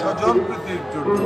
স্বজন প্রীতির জন্য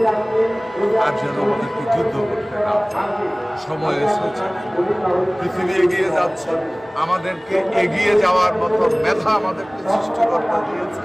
আর যেন আমাদেরকে যুদ্ধ করতে না সময় এসেছে। পৃথিবী এগিয়ে যাচ্ছে। আমাদেরকে এগিয়ে যাওয়ার মতো মেধা আমাদেরকে সৃষ্টিকর্তা দিয়েছে।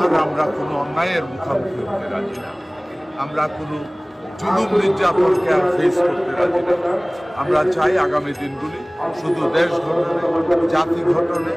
আর আমরা কোনো অন্যায়ের মুখোমুখি হতে রাজি না। আমরা কোনো জুলুম নির্যাতনকে আর ফেস করতে রাজি না। আমরা চাই আগামী দিনগুলি শুধু দেশ গঠনে, জাতি গঠনে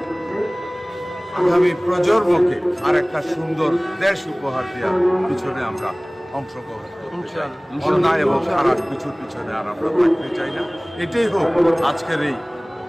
আগামী প্রজন্মকে আর একটা সুন্দর দেশ উপহার দেওয়ার পিছনে আমরা অংশগ্রহণ করতে চাই। অন্যায় এবং খারাপ কিছুর পিছনে আর আমরা থাকতে চাই না। এটাই হোক আজকের এই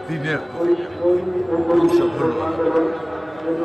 দিনের ধন্যবাদ।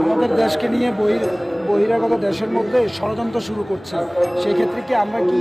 আমাদের দেশকে নিয়ে বহির বহিরাগত দেশের মধ্যে ষড়যন্ত্র শুরু করছে। সেই ক্ষেত্রে কি আমরা কি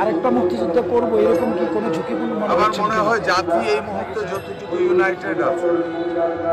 আরেকটা মুক্তিযুদ্ধ করব? এরকম কি কোনো ঝুঁকিপূর্ণ মনে আমার মনে হয় জাতি এই মুহূর্তে যতটুকু ইউনাইটেড আছে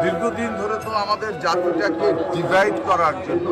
দীর্ঘদিন ধরে তো আমাদের জাতিটাকে ডিভাইড করার জন্য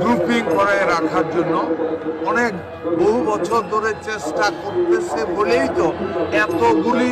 গ্রুপিং করে রাখার জন্য অনেক বহু বছর ধরে চেষ্টা করতেছে বলেই তো এতগুলি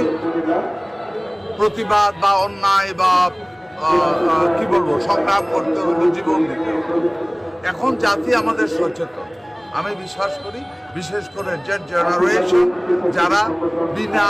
প্রতিবাদ বা অন্যায় বা কি বলব, সংগ্রাম করতে হলো জীবন দিতে এখন জাতি আমাদের সচেতন। আমি বিশ্বাস করি, বিশেষ করে যে জেনারেশন যারা বিনা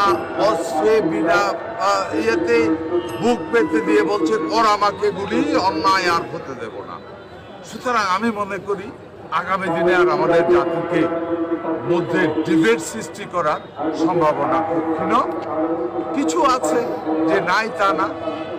অস্ত্রে, বিনা ইয়েতে বুক পেতে দিয়ে বলছে কর আমাকে গুলি, অন্যায় আর হতে দেব না। সুতরাং আমি মনে করি, আগামী দিনে আর আমাদের জাতিকে মধ্যে ডিবেট সৃষ্টি করার সম্ভাবনা কিছু আছে যে নাই তা না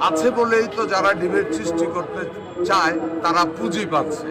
আছে বলেই তো যারা ডিবেট সৃষ্টি করতে চায়, তারা পুঁজি পাচ্ছে।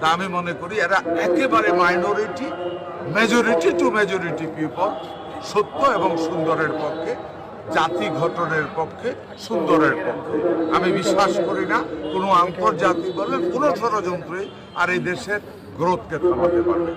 তা আমি মনে করি এরা একেবারে minority majority to majority people সত্য এবং সুন্দরের পক্ষে, জাতি গঠনের পক্ষে, সুন্দরের পক্ষে। আমি বিশ্বাস করি না কোনো আন্তর্জাতিক বলে কোনো ষড়যন্ত্রই আর এই দেশের গ্রোথকে থামাতে পারবে